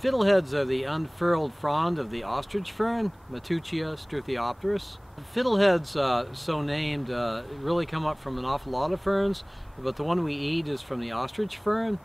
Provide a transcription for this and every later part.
fiddleheads are the unfurled frond of the ostrich fern, Matteuccia struthiopteris. Fiddleheads, uh, so named, uh, really come up from an awful lot of ferns, but the one we eat is from the ostrich fern.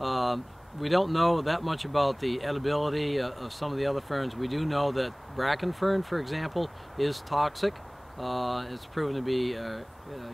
Um, we don't know that much about the edibility uh, of some of the other ferns. We do know that bracken fern, for example, is toxic. Uh, it's proven to be uh,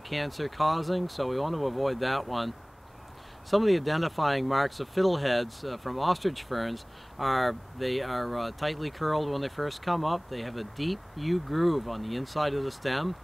cancer causing, so we want to avoid that one. Some of the identifying marks of fiddleheads uh, from ostrich ferns are they are uh, tightly curled when they first come up. They have a deep U groove on the inside of the stem.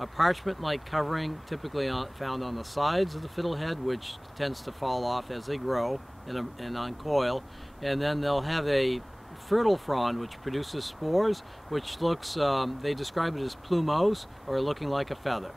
A parchment-like covering typically on, found on the sides of the fiddlehead which tends to fall off as they grow and, and uncoil. And then they'll have a fertile frond which produces spores which looks, um, they describe it as plumose or looking like a feather.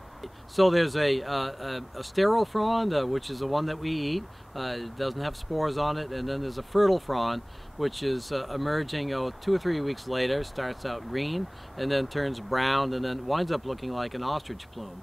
So there's a, uh, a, a, sterile frond, uh, which is the one that we eat. Uh, it doesn't have spores on it. And then there's a fertile frond, which is uh, emerging oh, two or three weeks later, starts out green, and then turns brown, and then winds up looking like an ostrich plume.